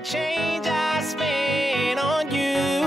change I spent on you.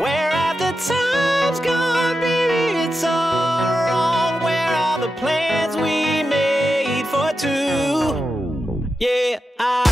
Where have the times gone, baby? It's all wrong. Where are the plans we made for two? Yeah, I,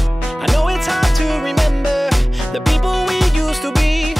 I know it's hard to remember the people we used to be.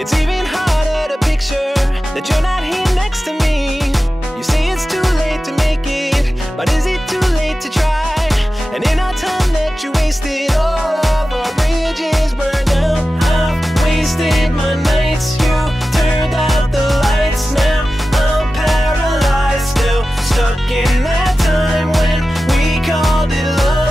It's even harder to picture that you're not here next to me. You say it's too late to make it, but is it too late to try? And in our time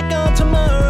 back on tomorrow,